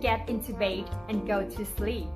get into bed and go to sleep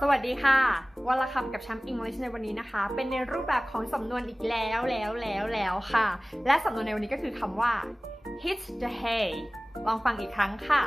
สวัสดีค่ะวลคำกับแชมป์อังกฤษในวันนี้นะคะ เป็นในรูปแบบของสำนวนอีกแล้วแล้วแล้วแล้วค่ะ และสำนวนในวันนี้ก็คือคำว่า hit the hay ลองฟังอีกครั้งค่ะ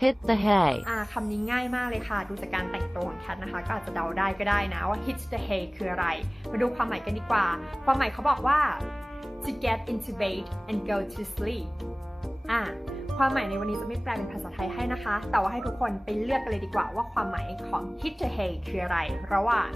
Hit the hay. อ่าคำนี้ง่ายมากเลยค่ะ ดูจากการแต่งตัวของแคทนะคะ ก็อาจจะเดาได้ก็ได้นะว่า hit the hay คืออะไร มาดูความหมายกันดีกว่า ความหมายเขาบอกว่า to get into bed and go to sleep อ่าความหมายในวันนี้จะไม่แปลเป็นภาษาไทยให้นะคะ แต่ว่าให้ทุกคนไปเลือกกันเลยดีกว่าว่าความหมายของ hit the hay คืออะไร ระหว่าง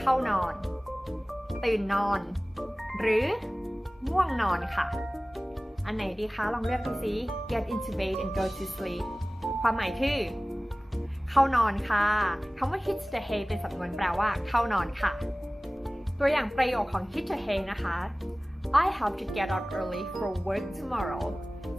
เข้านอน ตื่นนอน หรือง่วงนอนค่ะ อันไหนดีคะลองเลือกดูซิ get into bed and go to sleep ความหมายคือ เข้านอนค่ะคำว่า hit the hay เป็นสำนวนแปลว่าเข้านอนค่ะ ตัวอย่างประโยคของ hit the hay นะคะ I have to get up early for work tomorrow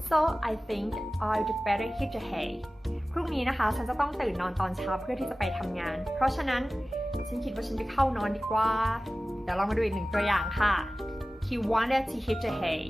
so I think I'd better hit the hay พรุ่งนี้นะคะ ฉันจะต้องตื่นนอนตอนเช้าเพื่อที่จะไปทำงาน เพราะฉะนั้น ฉันคิดว่าฉันจะเข้านอนดีกว่า เดี๋ยวเรามาดูอีกหนึ่งตัวอย่างค่ะ He wanted to hit the hay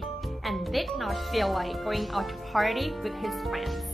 and did not feel like going out to party with his friends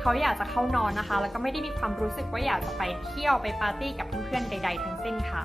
เขาอยากจะเข้านอนนะคะ แล้วก็ไม่ได้มีความรู้สึกว่าอยากจะไปเที่ยวไปปาร์ตี้กับเพื่อนๆใด ๆ ทั้งสิ้นค่ะ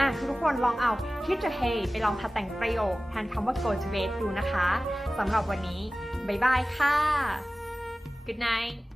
อะทุกคนลองเอา hit the hay ไปลองผัดแต่งประโยคแทนคำว่า go to bed ดูนะคะสำหรับวันนี้ บ๊ายบายค่ะ good night